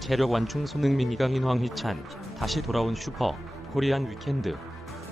체력 완충 손흥민 이강인 황 희찬 다시 돌아온 슈퍼 코리안 위켄드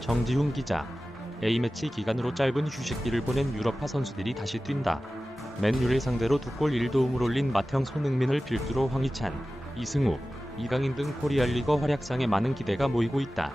정지훈 기자 A매치 기간으로 짧은 휴식기를 보낸 유럽파 선수들이 다시 뛴다. 맨유를 상대로 두 골 1도움을 올린 맏형 손흥민을 필두로 황희찬, 이승우, 이강인 등 코리안리거 활약상에 많은 기대가 모이고 있다.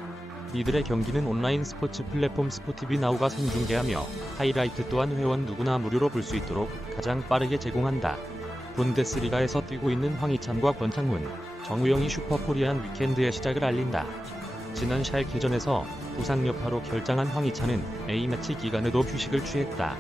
이들의 경기는 온라인 스포츠 플랫폼 스포티비 나우가 생중계하며 하이라이트 또한 회원 누구나 무료로 볼 수 있도록 가장 빠르게 제공한다. 분데스리가에서 뛰고 있는 황희찬과 권창훈, 정우영이 슈퍼코리안 위켄드의 시작을 알린다. 지난 샬케전에서 부상 여파로 결장한 황희찬은 A매치 기간에도 휴식을 취했다.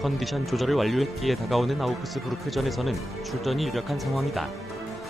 컨디션 조절을 완료했기에 다가오는 아우크스부르크전에서는 출전이 유력한 상황이다.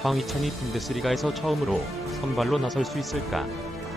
황희찬이 분데스리가에서 처음으로 선발로 나설 수 있을까?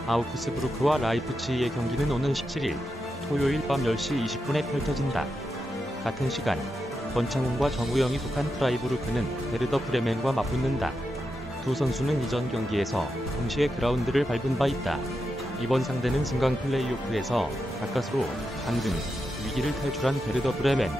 아우크스부르크와 라이프치히의 경기는 오는 17일 토요일 밤 10시 20분에 펼쳐진다. 같은 시간 권창훈과 정우영이 속한 프라이부르크는 베르더 브레멘과 맞붙는다. 두 선수는 이전 경기에서 동시에 그라운드를 밟은 바 있다. 이번 상대는 승강 플레이오프에서 가까스로 강등 위기를 탈출한 베르더 브레멘.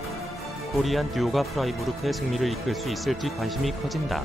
코리안 듀오가 프라이부르크의 승리를 이끌 수 있을지 관심이 커진다.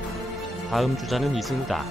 다음 주자는 이승우다.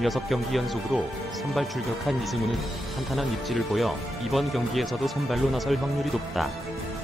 6경기 연속으로 선발 출격한 이승우는 탄탄한 입지를 보여 이번 경기에서도 선발로 나설 확률이 높다.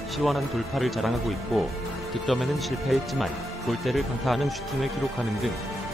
시원한 돌파를 자랑하고 있고 득점에는 실패했지만 골대를 강타하는 슈팅을 기록하는 등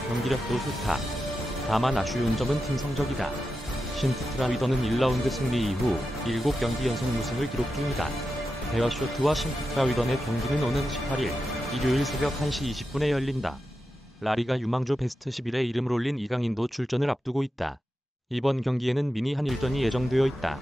경기력도 좋다. 다만 아쉬운 점은 팀 성적이다. 신트트라 위더는 1라운드 승리 이후 7경기 연속 무승을 기록 중이다. 베어쇼트와 신트트라 위던의 경기는 오는 18일 일요일 새벽 1시 20분에 열린다. 라리가 유망주 베스트 11에 이름을 올린 이강인도 출전을 앞두고 있다. 이번 경기에는 미니 한일전이 예정되어 있다.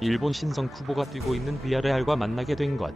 일본 신성 쿠보가 뛰고 있는 비아레알과 만나게 된 것.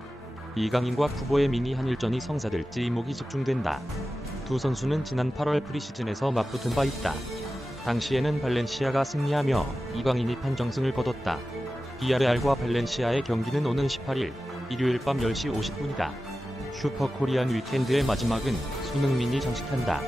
이강인과 쿠보의 미니 한일전이 성사될지 이목이 집중된다. 두 선수는 지난 8월 프리시즌에서 맞붙은 바 있다. 당시에는 발렌시아가 승리하며 이강인이 판정승을 거뒀다. 비아레알과 발렌시아의 경기는 오는 18일 일요일 밤 10시 50분이다. 슈퍼 코리안 위켄드의 마지막은 손흥민이 장식한다.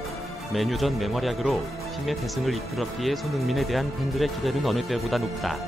메뉴전 맹활약으로 팀의 대승을 이끌었기에 손흥민에 대한 팬들의 기대는 어느 때보다 높다.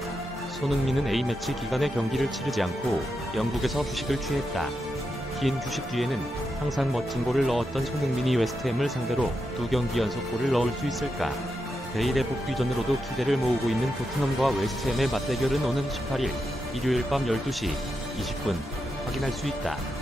손흥민은 A매치 기간에 경기를 치르지 않고 영국에서 휴식을 취했다. 긴 휴식 뒤에는 항상 멋진 골을 넣었던 손흥민이 웨스트햄을 상대로 두 경기 연속 골을 넣을 수 있을까? 베일의 복귀전으로도 기대를 모으고 있는 토트넘과 웨스트햄의 맞대결은 오는 18일 일요일 밤 12시 20분 확인할 수 있다.